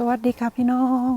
สวัสดีค่ะพี่น้อง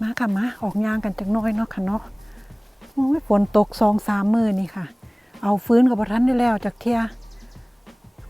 มาค่ะมาออกยางกันจักน้อยเนาะค่ะเนาะโอ้ยฝนตกสองสามมือนี่ค่ะ เอาฟื้นกับทันได้แล้วจากเทีย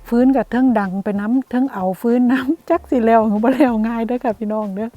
ฟื้นกับเทิงดังไปน้ำเทิงเอาฟื้นน้ำจักสิแล้วบ่แล้วง่ายเด้อค่ะพี่น้องเด้อ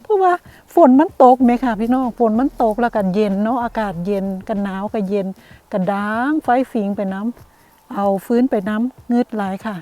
เพราะว่าฝนมันตกไหมค่ะ พี่น้องฝนมันตกแล้วกันเย็นเนาะอากาศเย็นกันหนาวกันเย็นกันดางไฟฟิงไปน้ำเอาฟื้นไปน้ำงืดหลายค่ะ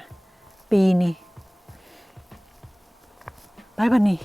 ปีนี้ ไปบันนี้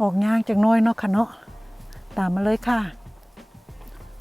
ออกยางจากน้อยเนาะค่ะเนาะตามมาเลยค่ะ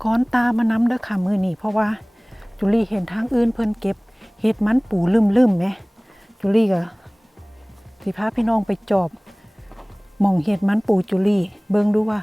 ก้อนตามมาน้ำเด้อค่ะมือนี่เพราะว่าจุลี่เห็นทางอื่นเพิ่นเก็บเห็ดมันปูลืมลืมไหมจุลี่ก็สิพาพี่น้องไปจอบมองเห็ดมันปูจุลี่ เบิ่งดูว่า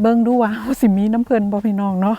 เบิ่งดูว่าสิมีน้ำเพิ่นบ่พี่น้องเนาะ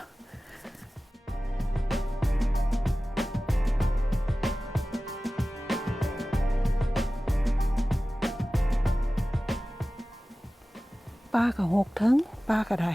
ป้ากับหกเทิงป้ากับได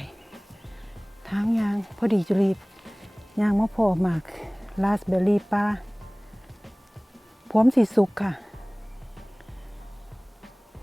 ทางยางพอดีจุลีบยางมะพร้าวหมากลาสเบอร์รี่ป้าพร้อมสีสุกค่ะ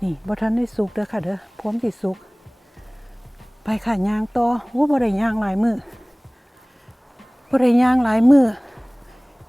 นี่บทันได้สุกเด้อค่ะเด้อพร้อมสีสุก ไปค่ะยางต่อโอ้บ่ได้ยางหลายมือบ่ได้ยางหลายมือ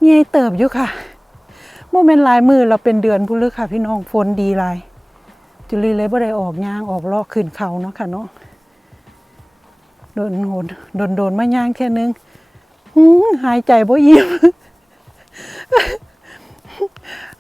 เงยเติบอยู่ค่ะโมเมนหลายมือเราเป็นเดือนพุ่นเลยค่ะพี่น้องฝนดีหลาย จุลีเลยบ่ได้ออกย่างออกลาะขึ้นเขาเนาะค่ะเนาะโดนโหนโดนโดนมาย่างแค่นึงหืหายใจบ่อิ่ม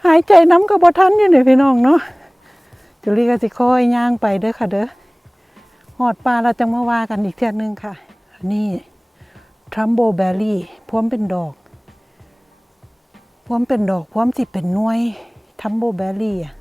หายใจน้ำก็บ่ทันอยู่เนี่ยพี่น้องเนาะจุลีก็สิค่อยย่างไปเด้อค่ะเด้อหอดปลาเราจังมาว่ากันอีกเทียนึงค่ะนนี้ทรัมโบแบรี่พร้อมเป็นดอกพร้อมเป็นดอกพร้อมสิเป็นน่วยทรัมโบแบรี่อะ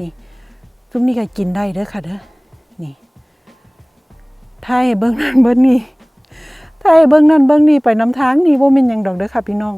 นี่ ซุมนี้ก็กินได้เด้อค่ะเด้อนี่ไทยเบิ้งนั่นเบิ้งนี่ไทยเบิ้งนั่นเบิ้งนี่ไปน้ำทางนี่บ่แม่นหยังดอกเด้อค่ะพี่น้อง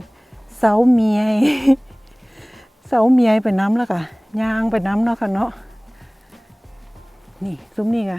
เสาเมียเสาเมียไปน้ำแล้วก็ย่างไปน้ำเนาะค่ะเนาะนี่ซุมนี้ก็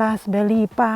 ลาสเบอร์รี่ปลา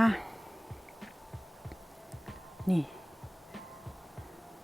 นี่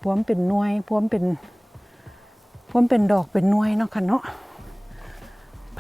พวมเป็นน่วยพวมเป็นพวมเป็นดอกเป็นน่วยเนาะค่ะเนาะ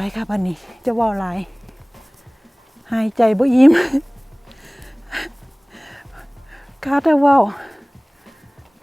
ไปค่ะบันนี้ จะว่าหลาย หายใจบ่ยิ้มคาแต่ว่า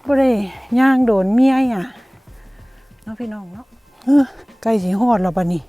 บ่ได้ย่างโดนเมียอะเนาะพี่น้องเนาะใกล้สิฮอดแล้วบัดนี้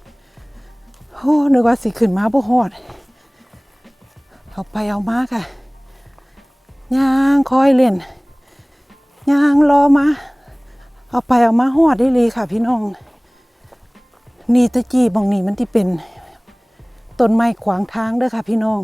โอ้นึกว่าสิขึ้นมาบ่ฮอดเอาไปเอามาค่ะย่างคอยเล่นย่างรอมา เอาไปเอามาฮอดได้เลยค่ะพี่น้อง นี่ตะกี้บางนี่มันที่เป็นต้นไม้ขวางทางเด้อค่ะพี่น้อง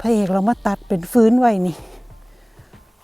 พระเอกเรามาตัดเป็นฟื้นไว้นี่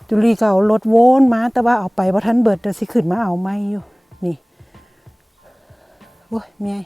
จุลีก็เอารถโวนมา แต่ว่าเอาไปว่าทันเบิดเดี๋ยวสิขึ้นมาเอาไม่อยู่ นี่โอ้ยเมีย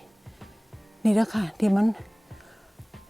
นี่เด้อค่ะ ที่มัน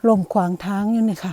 ลมขวางทางอยู่นี่ค่ะ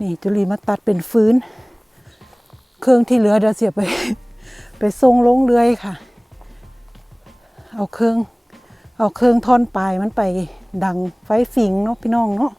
นี่จุลีมาตัดเป็นฟื้น เครื่องที่เหลือเดี๋ยวเสียไป ไปส่งลงเรือยค่ะ เอาเครื่อง เอาเครื่องท่อนปลายมันไปดังไฟฝิงเนาะพี่น้องเนาะ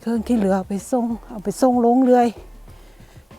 เครื่องที่เหลือเอาไปส่งเอาไปส่งลงเรือย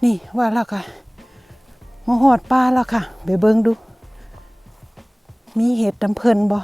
นี่ว่าแล้วค่ะมาหอดปลาแล้วค่ะไปเบิ่งดู มีเห็ดน้ำเพลินบ่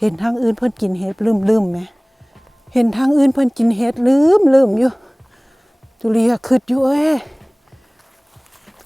เห็นทางอื่นเพิ่นกินเห็ดลืมลืมไหมเห็นทางอื่นเพิ่นกินเห็ดลืมลืมอยู่จุลีก็คืดอยู่เอ้ย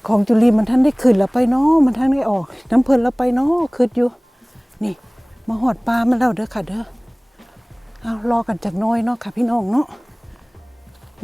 ของจุลีมันท่านได้ขึ้นแล้วไปเนาะมันท่านได้ออก น้ำเพลินแล้วไปเนาะคืดอยู่ นี่ มาหอดปลามาแล้วเด้อค่ะเด้อเอารอกันจากน้อยเนาะค่ะ พี่น้องเนาะ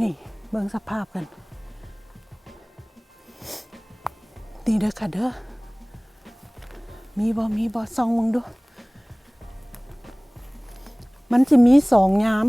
นี่เบิ่งสภาพกันนี่เด้อค่ะเด้อมีบ่มีบ่ซองมึงดู มันจะมีสองยาม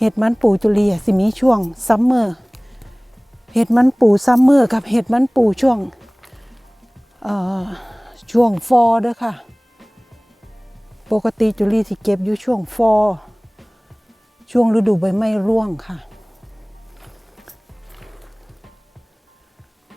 เห็ดมันปูจุลีอะสิมีช่วงซัมเมอร์เห็ดมันปูซัมเมอร์กับเห็ดมันปูช่วงเอ่อ ช่วงฟอเด้อค่ะ ปกติจุลีสิเก็บอยู่ช่วงฟอช่วงฤดูใบไม้ร่วงค่ะ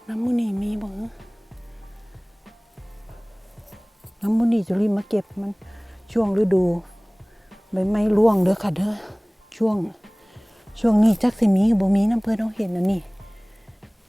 น้ำมูนี่มีบ่ฮะน้ำมูนี่จุลีมาเก็บมันช่วงฤดูใบไม้ร่วงเด้อค่ะเด้อช่วงช่วงนี้จักสิมีบ่มีน้ำเพื่อนเราเห็นอันนี้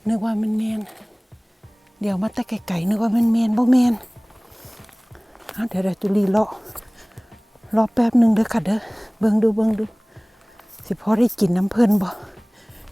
นึกว่ามันแมนเดี๋ยวมาแต่ไก่ๆนึกว่ามันแมนบ่แมน เดี๋ยวเดี๋ยวจุลีรอรอแป๊บหนึ่งเด้อค่ะเด้อเบิ่งดูเบิ่งดู สิพอได้กินน้ำเพลินบ่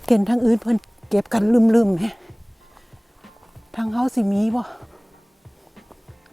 เก่นทั้งอื่นเพิ่นเก็บกันลืมๆแหมทางเฮาสิมีบ่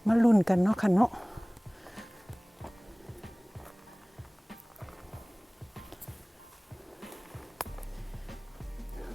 มาลุ้นกันเนาะค่ะเนาะ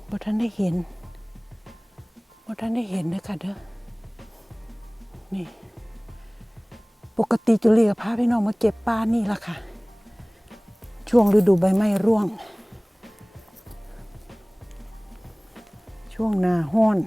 บ่ทันได้เห็นบ่ทันได้เห็นเด้อค่ะเด้อนี่ ปกติจุลีกับพาพี่น้องมาเก็บปลานี่ละค่ะ ช่วงฤดูใบไม้ร่วง ช่วงหนาห้อน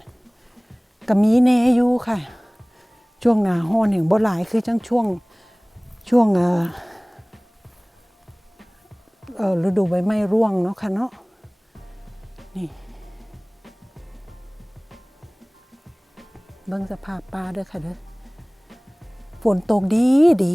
ก็มีแน่อยู่ค่ะ ช่วงหนาห้อนอย่างบ่หลายคือจังช่วงช่วงเออเออฤดูใบไม้ร่วงเนาะค่ะเนาะนี่เบิ่งสภาพปลาเด้อค่ะเด้อ นตกดีดี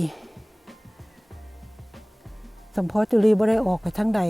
สมพอจุลีบ่ได้ออกไปทั้งใด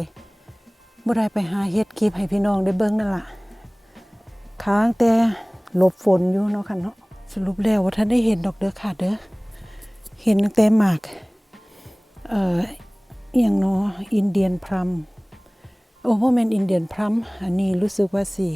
บ่ได้ไปหาเฮ็ดคลิปให้พี่น้องได้เบิ่งนั่นล่ะค้างแต่หลบฝนอยู่เนาะค่ะเนาะสรุปแล้วว่าท่านได้เห็นดอกเด้อค่ะเด้อเห็นตั้งแต่หมากเอ่ออหย่างเนาะอินเดียนพรัมโอ้พ่แม่นอินเดียนพรัมอันนี้รู้สึกว่าสิ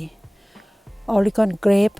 ออริกอนเกรป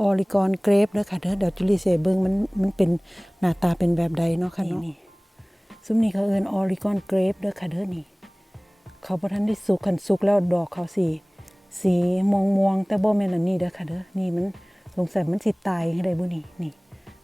ออริกอนเกรปเด้อค่ะเด้อเดี๋ยวจุลีเสเบิ่งมันมันเป็นหน้าตาเป็นแบบใดเนาะค่ะเนาะซุ้มนี่เขาเอินออริกอนเกรปเด้อค่ะเด้อนี่ เขาพอทันได้สุกขันสุกแล้วดอกเขาสีสีม่วงม่วงๆแต่บ่แม่นอันนี้เด้อค่ะเด้อนี่มันสงสัยมันสิตายให้ได้บ่นี่นี่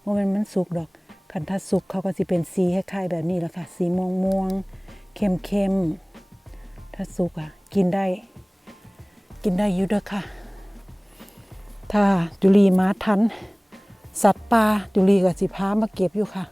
บ่แม่นมันสุกดอกคันถ้าสุกเขาก็สิเป็นสีคล้ายๆแบบนี้แหละค่ะ สีม่วงม่วงๆเข้มๆถ้าสุกอะกินได้ กินได้อยู่เด้อค่ะ ถ้าจุลีมาทัน สัตว์ป่าจุลีก็สิพามาเก็บอยู่ค่ะ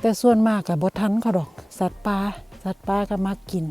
แต่ส่วนมากกับบทันเขาดอก สัตว์ป่าสัตว์ป่าก็มักกิน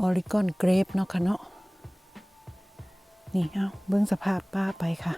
ออริกอนเกรปเนาะค่ะเนาะนี่เอาเบิ้องสภาพป้าไปค่ะ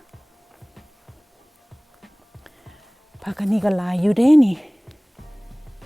ผักอันนี้ก็ลายอยู่เด้นี่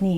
นี่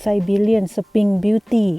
ไซบีเรียนสปริงบิวตี้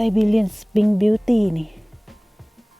ซบีเรียนสปริงบิวตี้นี่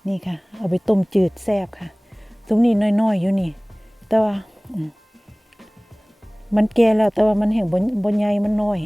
นี่ค่ะ เอาไปต้มจืดแซ่บค่ะตรงนี้น้อยๆอยู่นี่ แต่ว่ามันแก่แล้วแต่ว่ามันแห่งบนบนใหญ่มันน้อย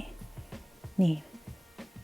นี่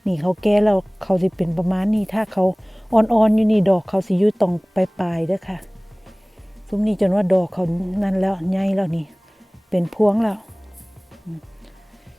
นี่เขาแก่แล้วเขาสิเป็นประมาณนี้ถ้าเขาอ่อนๆอยู่นี่ดอกเขาสิอยู่ตรงปลายๆเด้อค่ะซุ้มนี้จนว่าดอกเขานั่นแล้วใหญ่แล้วนี่ เป็นพวงแล้ว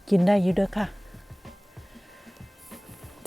กินได้อยู่เด้อค่ะ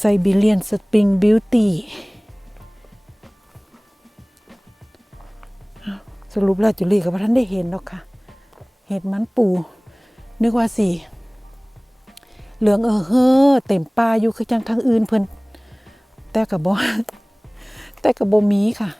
ไซบีเรียนสปริงบิวตี้สรุปแล้วจุลีกับท่านได้เห็นหรอกค่ะ เห็ดมันปู นึกว่าสิเหลืองเออเฮ้อเต็มป่าอยู่คือจังทั้งอื่นเพิ่นแต่กับบแต่กับบมีค่ะ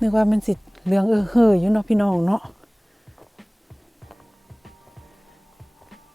นึกว่ามันสิเหลืองเออเฮ้ออยู่เนาะพี่น้องเนาะ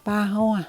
ป่าเฮาอะ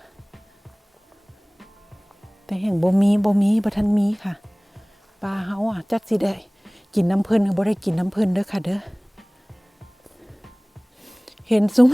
แต่แห่งบ่มีบ่มีบ่ทันมีค่ะป่าเฮาอะจักสิได้กินน้ำเพิ่นบ่ได้กินน้ำเพิ่นเด้อค่ะเด้อเห็นซุ้ม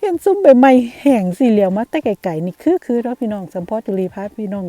เห็นซุ้มใบไม้แห้งสีเหลียวมาแต่ไก่ๆนี่คือคือเราะพี่น้องสัมพอจุลีพาพี่น้อง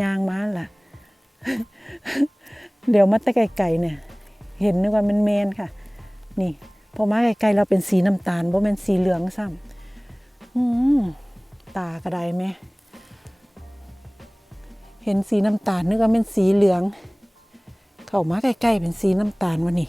ยางมาล่ะเดี๋ยวมาแต่ไก่ๆเนี่ย เห็นนึกว่ามันแมนค่ะ นี่พอมาไกลๆเราเป็นสีน้ำตาลบ่แม่นสีเหลืองซ้ำอืมตากระไดไหม เห็นสีน้ำตาลนึกว่าเป็นสีเหลือง เข้ามาใกล้ๆเป็นสีน้ำตาลวะนี่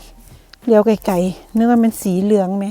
เลี้ยวไกลๆนึกว่าเป็นสีเหลืองไหม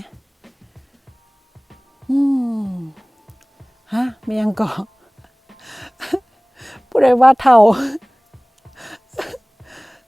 อืมฮะไม่ยังเก่อผู้ใดว่าเท่า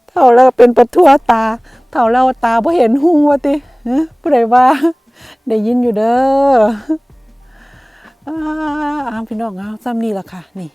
เท่าแล้วเป็นประทั่วตา เท่าแล้วตาบ่เห็นหุ่งวะติผู้ใดว่า ได้ยินอยู่เด้ออ้าพี่น้องเอาซ้ำนี่ละค่ะ นี่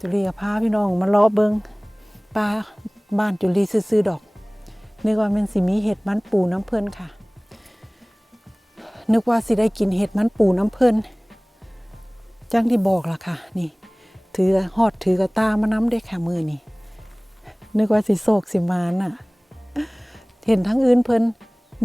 จุลีกับพาพี่น้องมาล้อเบิงปลาบ้านจุลีซื้อๆดอกนึกว่าเป็นสิมีเห็ดมันปูน้ำเพิ่นค่ะ นึกว่าสิได้กินเห็ดมันปูน้ำเพิ่นจังที่บอกล่ะค่ะ นี่ ถือหอดถือกระตามาน้ำได้ค่ะมือนี่นึกว่าสิโศกสิมานอะ เห็นทั้งอื่นเพิ่น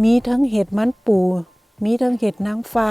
มีทั้งเห็ดมันปู มีทั้งเห็ดนางฟ้า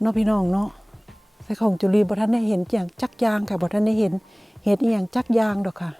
เนาะพี่น้องเนาะ แต่ของจุลีบ่ท่านได้เห็นอย่างจักยางค่ะบ่ท่านได้เห็นเห็ดอย่างจักยางดอกค่ะ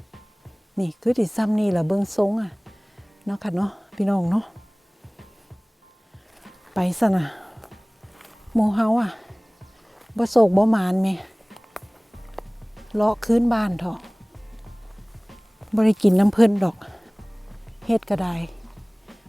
นี่คือติซ้ำนี่ล่ะเบิ่งทรงอะเนาะค่ะเนาะพี่น้องเนาะไปซะนะหมู่เฮาอะบ่โศกบ่หมานแม่เลาะคืนบ้านเถอะบ่ได้กินน้ำเพิ่นดอกเฮ็ดก็ได้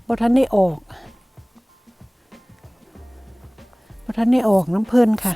บ่ทันได้ออกบ่ทันได้ออกน้ำเพิ่นค่ะ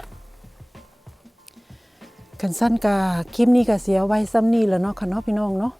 คันสั้นกาคลิปนี้ก็เสียไว้ซ้ำนี่แล้วเนาะค่ะเนาะพี่น้องเนาะ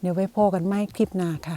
เดี๋ยวไว้พอกันใหม่คลิปหน้าค่ะ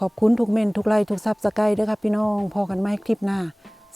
ขอบคุณทุกเมนทุกไลค์ทุกซับสไครต์ด้วยค่ะพี่น้องพอกันใหม่คลิปหน้า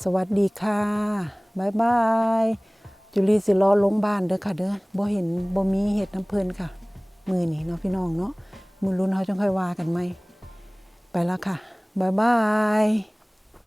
สวัสดีค่ะบายบายจุลีสิรอลงบ้านเด้อค่ะเด้อบ่เห็นบ่มีเห็ดน้ำเพลินค่ะ มือนี้เนาะพี่น้องเนาะมือรุนเขาจังค่อยว่ากันไหมไปแล้วค่ะบายบาย